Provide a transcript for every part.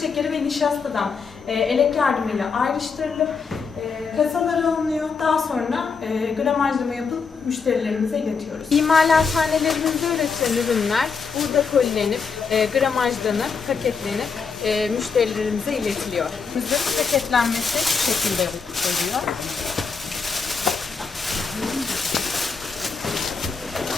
şekeri ve nişastadan e, elek yardımıyla ayrıştırılıp e, kasalara alınıyor. Daha sonra e, gramajlama yapıp müşterilerimize iletiyoruz. İmalathanelerimizde üretilen ürünler burada kolilenip, e, gramajlanıp, paketlenip e, müşterilerimize iletiliyor. Bizim paketlenmesi bu şekilde oluyor.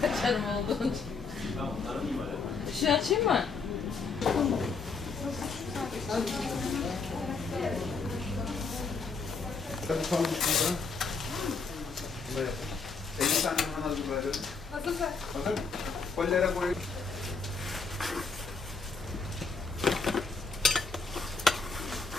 Kaçarım olduğun için. Şu açayım mı? Tabii kalmış burada. Burada yapalım. 50 tane hemen. Hazır. Hazır. Kollere koy.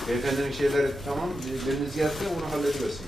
Beyefendinin şeyleri tamam, biriniz gelse onu hallediyorsun.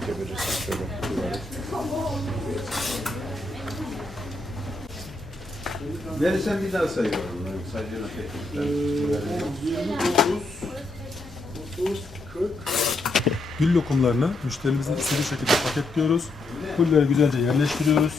Çekebilirsin şöyle. Verirsen bir daha sayıyorum. Ben sayacağına Gül lokumlarını müşterimizin istediği şekilde paketliyoruz. Kulleri güzelce yerleştiriyoruz.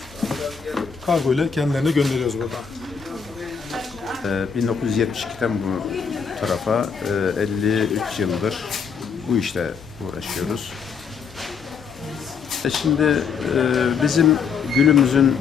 Kargo ile kendilerine gönderiyoruz buradan. Ee, 1972'den bu tarafa e, 53 yıldır bu işle uğraşıyoruz. E Şimdi e, bizim gülümüzün e,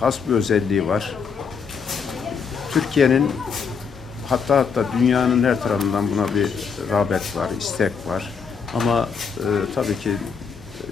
has bir özelliği var. Türkiye'nin hatta hatta dünyanın her tarafından buna bir rağbet var, istek var. Ama e, tabii ki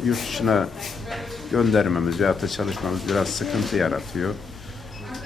yurt dışına göndermemiz veyahut da çalışmamız biraz sıkıntı yaratıyor.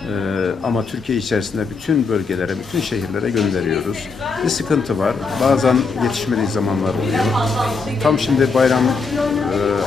Ee, ama Türkiye içerisinde bütün bölgelere, bütün şehirlere gönderiyoruz. Bir sıkıntı var. Bazen yetişmediği zamanlar oluyor. Tam şimdi bayram e,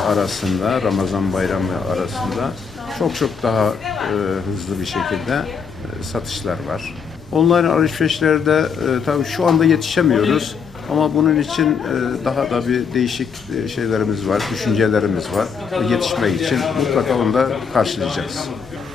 arasında, Ramazan bayramı arasında çok çok daha e, hızlı bir şekilde e, satışlar var. Online alışverişlerde e, tabii şu anda yetişemiyoruz. Ama bunun için e, daha da bir değişik e, şeylerimiz var, düşüncelerimiz var. Yetişmek için mutlaka onu da karşılayacağız.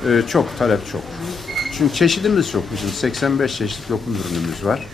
E, çok, talep çok. Çünkü çeşidimiz çok bizim. 85 çeşit lokum ürünümüz var.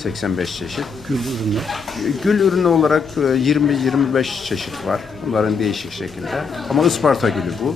85 çeşit. Gül ürünü? Gül ürünü olarak e, 20-25 çeşit var. Bunların değişik şekilde. Ama Isparta gülü bu.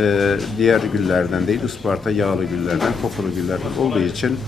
E, diğer güllerden değil, Isparta yağlı güllerden, kokulu güllerden olduğu için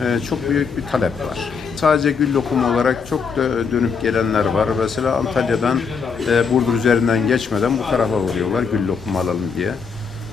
e, çok büyük bir talep var. Sadece gül lokumu olarak çok dö- dönüp gelenler var. Mesela Antalya'dan, e, Burdur üzerinden geçmeden bu tarafa vuruyorlar gül lokumu alalım diye.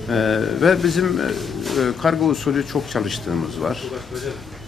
E, ve bizim e, e, kargo usulü çok çalıştığımız var.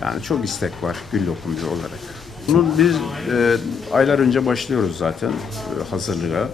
Yani çok istek var gül lokumcu olarak. Bunu biz e, aylar önce başlıyoruz zaten e, hazırlığa.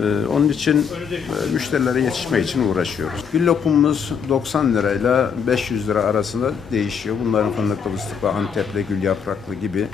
Ee, onun için e, müşterilere yetişme için uğraşıyoruz. Gül lokumumuz 90 lirayla 500 lira arasında değişiyor. Bunların fındıklı, fıstıklı, antepli, gül yapraklı gibi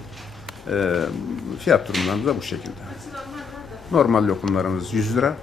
e, fiyat durumlarımız da bu şekilde. Normal lokumlarımız 100 lira.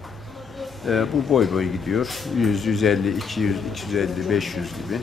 E, bu boy boy gidiyor. 100, 150, 200, 250, 500 gibi.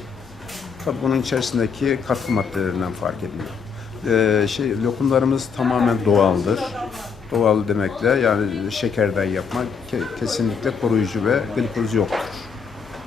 Tabii bunun içerisindeki katkı maddelerinden fark ediyor. Ee, şey lokumlarımız tamamen doğaldır. Doğal demekle yani şekerden yapmak ke- kesinlikle koruyucu ve glikoz yoktur.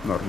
Normal.